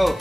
Tuh.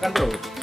Kan tuh.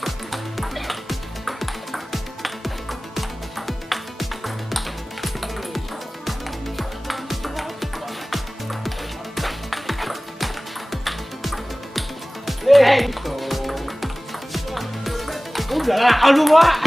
Aduh pak.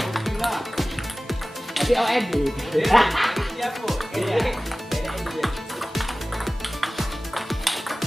Tapi awak edit.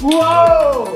Wow.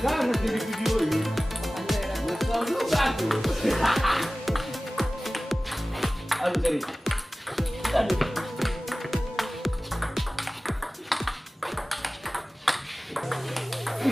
Kan nanti di video ini. Betul juga tuh. Aduh sorry. Aduh.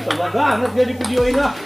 Sabar banget dia di video ini lah.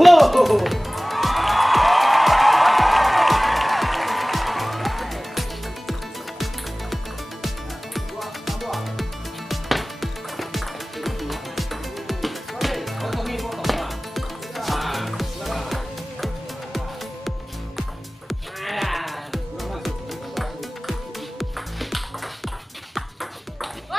おお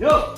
Yuk.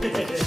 Yeah.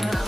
Thank you.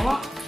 好了。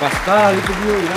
Pascal, itu viu? Né?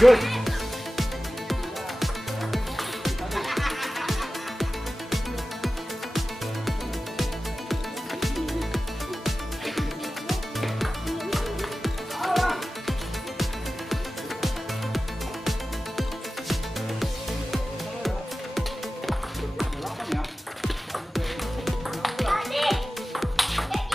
Good.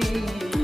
Bye.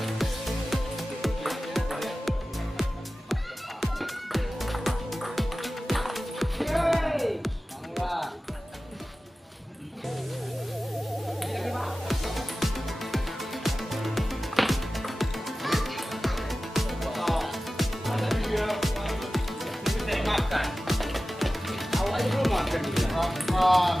uh,